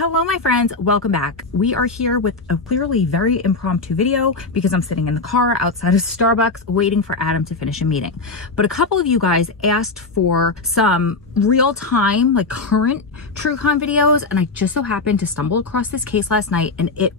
Hello, my friends. Welcome back. We are here with a clearly very impromptu video because I'm sitting in the car outside of Starbucks waiting for Adam to finish a meeting. But a couple of you guys asked for some real time, like current true crime videos. And I just so happened to stumble across this case last night and it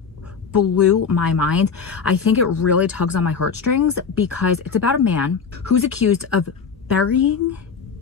blew my mind. I think it really tugs on my heartstrings because it's about a man who's accused of burying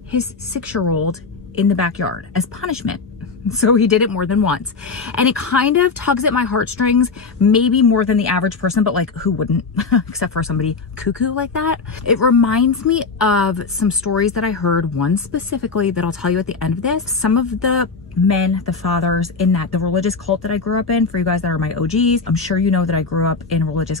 his six-year-old in the backyard as punishment. So he did it more than once. And it kind of tugs at my heartstrings, maybe more than the average person, but like who wouldn't, except for somebody cuckoo like that. It reminds me of some stories that I heard, one specifically that I'll tell you at the end of this. Some of the men, the fathers in that the religious cult that I grew up in. For you guys that are my OGs, I'm sure you know that I grew up in religious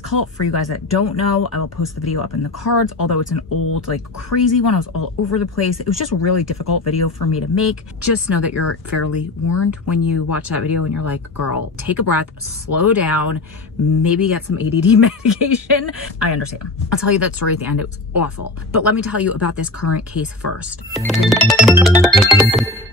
cult. For you guys that don't know, I will post the video up in the cards, although it's an old, like crazy one. I was all over the place. It was just a really difficult video for me to make. Just know that you're fairly warned when you watch that video and you're like, girl, take a breath, slow down, maybe get some ADD medication. I understand. I'll tell you that story at the end. It was awful. But let me tell you about this current case first.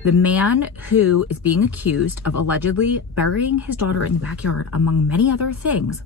The man who is being accused of allegedly burying his daughter in the backyard, among many other things,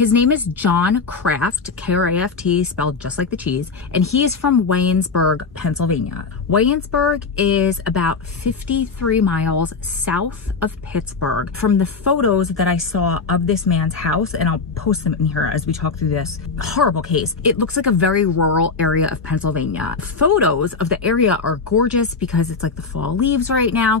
his name is John Kraft, K-R-A-F-T, spelled just like the cheese, and he is from Waynesburg, Pennsylvania. Waynesburg is about 53 miles south of Pittsburgh. From the photos that I saw of this man's house, and I'll post them in here as we talk through this horrible case, it looks like a very rural area of Pennsylvania. Photos of the area are gorgeous because it's like the fall leaves right now,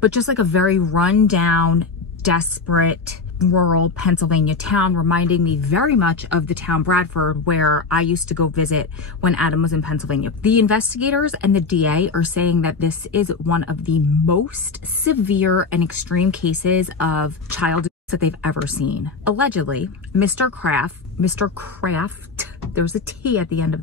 but just like a very run down, desperate, rural Pennsylvania town, reminding me very much of the town Bradford where I used to go visit when Adam was in Pennsylvania. The investigators and the DA are saying that this is one of the most severe and extreme cases of child abuse that they've ever seen. Allegedly, Mr. Kraft, Mr. Kraft, there's a T at the end of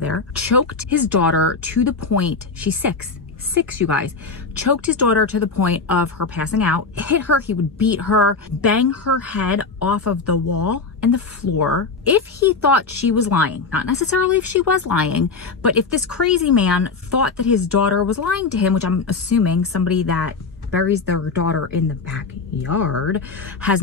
there, choked his daughter to the point, she's six, six, you guys, choked his daughter to the point of her passing out, hit her, he would beat her, bang her head off of the wall and the floor. If he thought she was lying, not necessarily if she was lying, but if this crazy man thought that his daughter was lying to him, which I'm assuming somebody that buries their daughter in the backyard has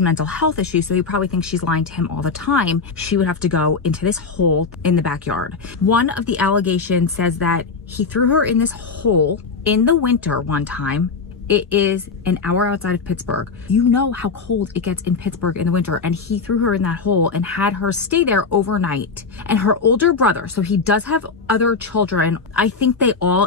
mental health issues so he probably thinks she's lying to him all the time she would have to go into this hole in the backyard one of the allegations says that he threw her in this hole in the winter one time it is an hour outside of Pittsburgh. You know how cold it gets in Pittsburgh in the winter. And he threw her in that hole and had her stay there overnight. And her older brother, so he does have other children. I think they all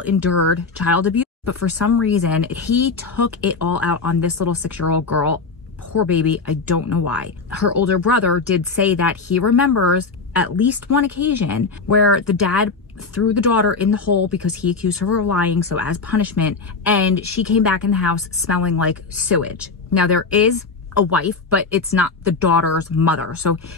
endured child abuse. But for some reason, he took it all out on this little six-year-old girl. Poor baby. I don't know why. Her older brother did say that he remembers at least one occasion where the dad threw the daughter in the hole because he accused her of lying, so as punishment, and she came back in the house smelling like sewage. Now there is a wife, but it's not the daughter's mother. So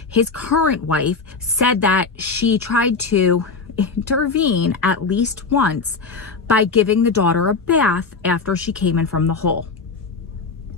his current wife said that she tried to intervene at least once by giving the daughter a bath after she came in from the hole.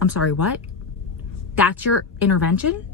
I'm sorry, what? That's your intervention?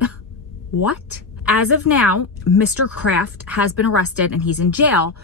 what? As of now, Mr. Kraft has been arrested and he's in jail,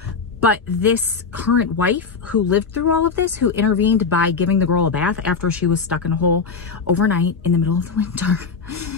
but this current wife who lived through all of this, who intervened by giving the girl a bath after she was stuck in a hole overnight in the middle of the winter,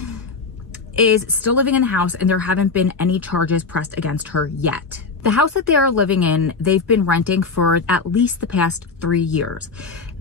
is still living in the house and there haven't been any charges pressed against her yet. The house that they are living in, they've been renting for at least the past three years.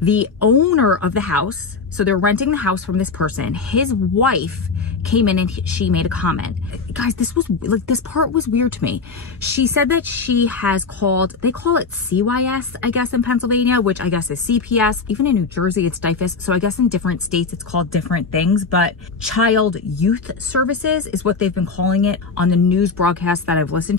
The owner of the house, so they're renting the house from this person, his wife came in and she made a comment. Guys, this was like, this part was weird to me. She said that she has called, they call it CYS, I guess, in Pennsylvania, which I guess is CPS. Even in New Jersey, it's DYFS. So I guess in different states, it's called different things, but Child Youth Services is what they've been calling it on the news broadcast that I've listened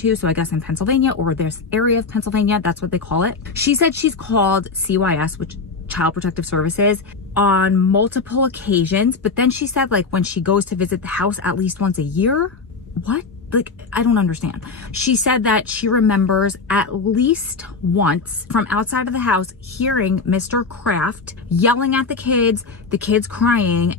to. So I guess in Pennsylvania or this area of Pennsylvania, that's what they call it. She said she's called CYS, which Child Protective Services on multiple occasions. But then she said like when she goes to visit the house at least once a year. What? Like, I don't understand. She said that she remembers at least once from outside of the house hearing Mr. Kraft yelling at the kids, the kids crying,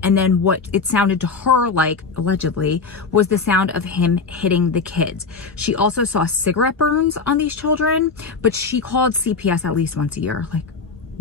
and then what it sounded to her like, allegedly, was the sound of him hitting the kids. She also saw cigarette burns on these children, but she called CPS at least once a year. Like,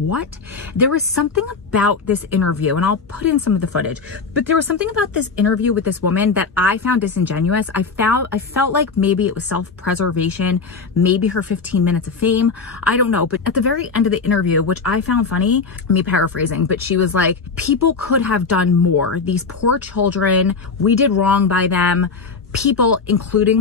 what? There was something about this interview, and I'll put in some of the footage, but there was something about this interview with this woman that I found disingenuous. I found, I felt like maybe it was self-preservation, maybe her 15 minutes of fame. I don't know. But at the very end of the interview, which I found funny, me paraphrasing, but she was like, people could have done more. These poor children, we did wrong by them. People, including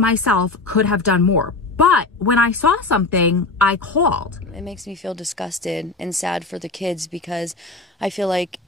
myself, could have done more. But when I saw something, I called. It makes me feel disgusted and sad for the kids because I feel like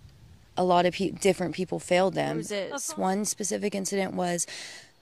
a lot of pe- different people failed them. One specific incident was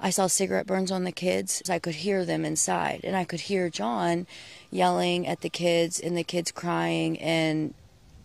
I saw cigarette burns on the kids. I could hear them inside, and I could hear John yelling at the kids and the kids crying, and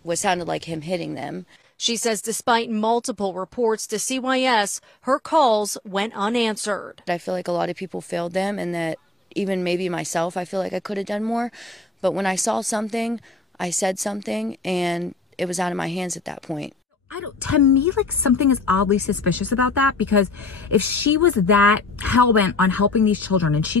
what sounded like him hitting them. She says despite multiple reports to CYS, her calls went unanswered. I feel like a lot of people failed them, and that even maybe myself, I feel like I could have done more. But when I saw something, I said something, and it was out of my hands at that point. I don't, to me, like something is oddly suspicious about that because if she was that hell-bent on helping these children and she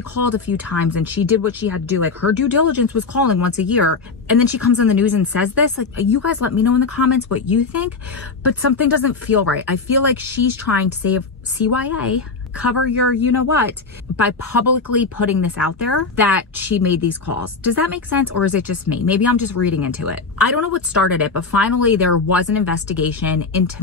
called a few times and she did what she had to do, like her due diligence was calling once a year, and then she comes on the news and says this, like you guys let me know in the comments what you think, but something doesn't feel right. I feel like she's trying to save CYA cover your you know what by publicly putting this out there that she made these calls. Does that make sense or is it just me? Maybe I'm just reading into it. I don't know what started it, but finally there was an investigation into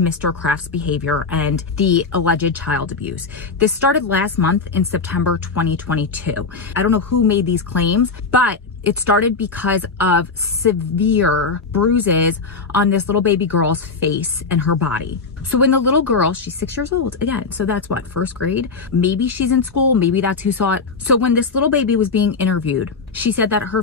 Mr. Kraft's behavior and the alleged child abuse. This started last month in September 2022. I don't know who made these claims, but it started because of severe bruises on this little baby girl's face and her body. So when the little girl, she's six years old again, so that's what, first grade? Maybe she's in school, maybe that's who saw it. So when this little baby was being interviewed, she said that her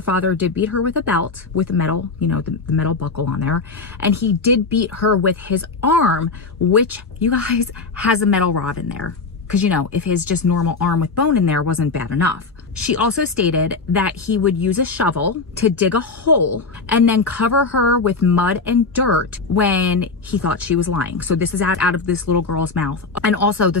father did beat her with a belt with metal, you know, the, the metal buckle on there, and he did beat her with his arm, which you guys has a metal rod in there. Because, you know, if his just normal arm with bone in there wasn't bad enough. She also stated that he would use a shovel to dig a hole and then cover her with mud and dirt when he thought she was lying. So this is out, out of this little girl's mouth. And also the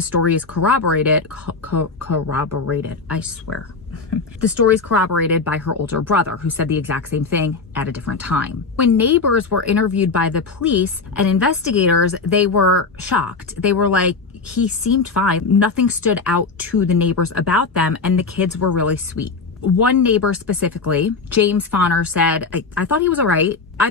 story is corroborated, co co corroborated, I swear. the story is corroborated by her older brother who said the exact same thing at a different time. When neighbors were interviewed by the police and investigators, they were shocked. They were like, he seemed fine. Nothing stood out to the neighbors about them, and the kids were really sweet. One neighbor specifically, James Fonner, said, I, I thought he was all right. I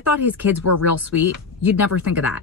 thought his kids were real sweet. You'd never think of that.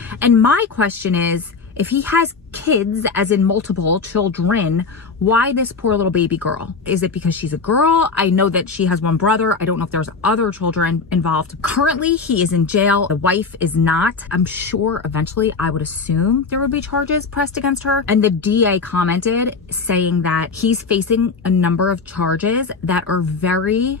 And my question is, if he has kids, as in multiple children, why this poor little baby girl? Is it because she's a girl? I know that she has one brother. I don't know if there's other children involved. Currently, he is in jail. The wife is not. I'm sure eventually I would assume there would be charges pressed against her. And the DA commented saying that he's facing a number of charges that are very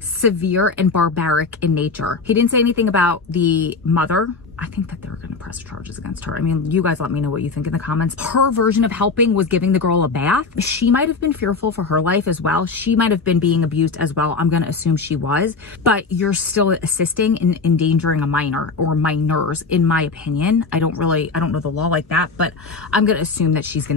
severe and barbaric in nature. He didn't say anything about the mother I think that they're going to press charges against her. I mean, you guys let me know what you think in the comments. Her version of helping was giving the girl a bath. She might have been fearful for her life as well. She might have been being abused as well. I'm going to assume she was, but you're still assisting in endangering a minor or minors, in my opinion. I don't really, I don't know the law like that, but I'm going to assume that she's going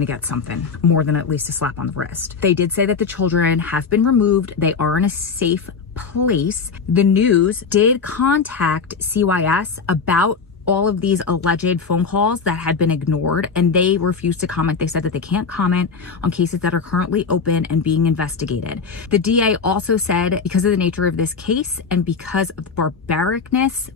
to get something more than at least a slap on the wrist. They did say that the children have been removed. They are in a safe place. The news did contact CYS about all of these alleged phone calls that had been ignored and they refused to comment. They said that they can't comment on cases that are currently open and being investigated. The DA also said because of the nature of this case and because of the barbaricness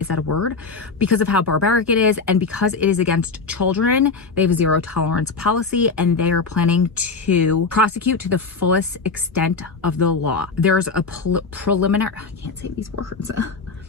is that a word? Because of how barbaric it is and because it is against children, they have a zero tolerance policy and they are planning to prosecute to the fullest extent of the law. There's a preliminary, I can't say these words.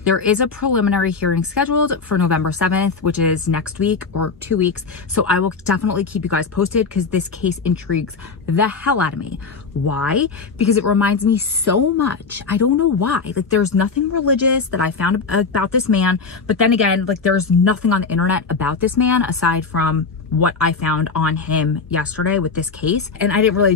There is a preliminary hearing scheduled for November 7th, which is next week or two weeks. So I will definitely keep you guys posted because this case intrigues the hell out of me. Why? Because it reminds me so much. I don't know why. Like there's nothing religious that I found about this man. But then again, like there's nothing on the internet about this man aside from what I found on him yesterday with this case. And I didn't really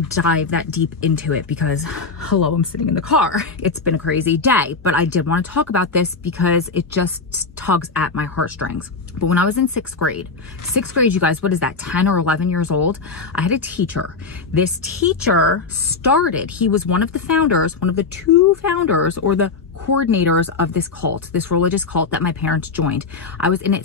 dive that deep into it because, hello, I'm sitting in the car. It's been a crazy day, but I did want to talk about this because it just tugs at my heartstrings. But when I was in sixth grade, sixth grade, you guys, what is that, 10 or 11 years old? I had a teacher. This teacher started, he was one of the founders, one of the two founders or the coordinators of this cult, this religious cult that my parents joined. I was in it,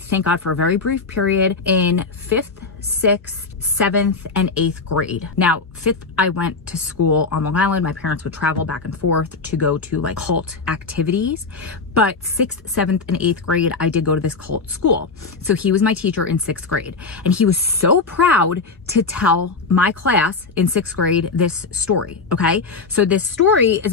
thank God, for a very brief period in fifth, sixth, seventh, and eighth grade. Now, fifth, I went to school on Long Island. My parents would travel back and forth to go to like cult activities. But sixth, seventh, and eighth grade, I did go to this cult school. So he was my teacher in sixth grade. And he was so proud to tell my class in sixth grade this story. Okay. So this story is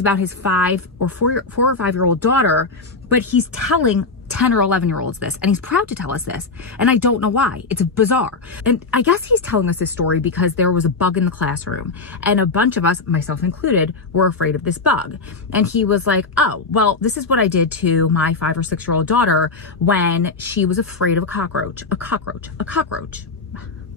about his five or four, four or five year old daughter, but he's telling 10 or 11 year olds this and he's proud to tell us this and I don't know why. It's bizarre. And I guess he's telling us this story because there was a bug in the classroom and a bunch of us myself included were afraid of this bug. And he was like oh well this is what I did to my five or six year old daughter when she was afraid of a cockroach a cockroach a cockroach.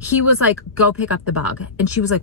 He was like go pick up the bug. And she was like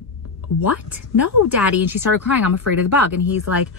what? No, daddy. And she started crying. I'm afraid of the bug. And he's like,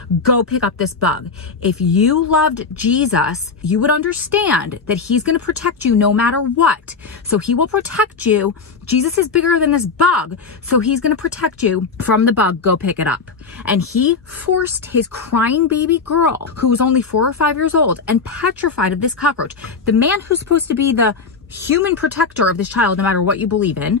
go pick up this bug. If you loved Jesus, you would understand that he's going to protect you no matter what. So he will protect you. Jesus is bigger than this bug. So he's going to protect you from the bug. Go pick it up. And he forced his crying baby girl, who was only four or five years old and petrified of this cockroach, the man who's supposed to be the human protector of this child, no matter what you believe in,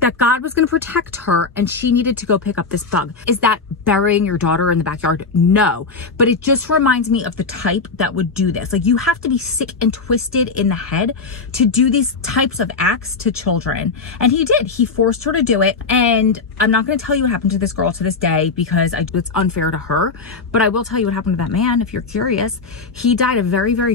that God was going to protect her and she needed to go pick up this bug. Is that burying your daughter in the backyard? No. But it just reminds me of the type that would do this. Like you have to be sick and twisted in the head to do these types of acts to children. And he did. He forced her to do it. And I'm not going to tell you what happened to this girl to this day because I, it's unfair to her. But I will tell you what happened to that man if you're curious. He died a very, very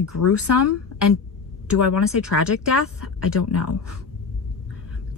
gruesome and do I want to say tragic death? I don't know.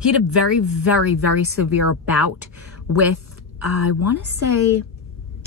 He had a very, very, very severe bout with, I want to say,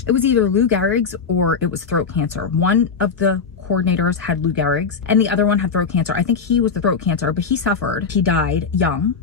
it was either Lou Gehrig's or it was throat cancer. One of the coordinators had Lou Gehrig's and the other one had throat cancer. I think he was the throat cancer, but he suffered. He died young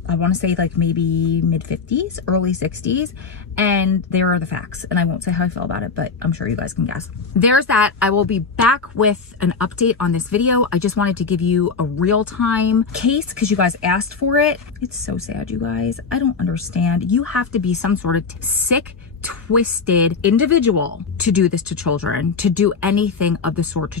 I want to say like maybe mid 50s, early 60s. And there are the facts. And I won't say how I feel about it, but I'm sure you guys can guess. There's that. I will be back with an update on this video. I just wanted to give you a real time case because you guys asked for it. It's so sad, you guys. I don't understand. You have to be some sort of sick twisted individual to do this to children, to do anything of the sort to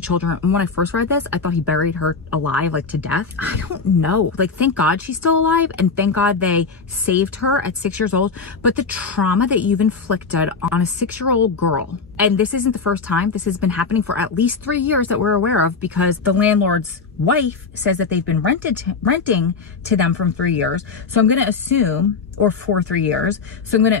children. And when I first read this, I thought he buried her alive, like to death. I don't know. Like, thank God she's still alive and thank God they saved her at six years old. But the trauma that you've inflicted on a six year old girl, and this isn't the first time, this has been happening for at least three years that we're aware of because the landlord's wife says that they've been rented to, renting to them from three years. So I'm going to assume, or for three years. So I'm going to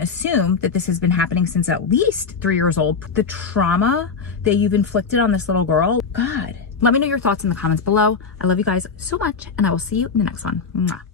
assume that this has been happening since at least three years old. The trauma that you've inflicted on this little girl, God. Let me know your thoughts in the comments below. I love you guys so much, and I will see you in the next one. Mwah.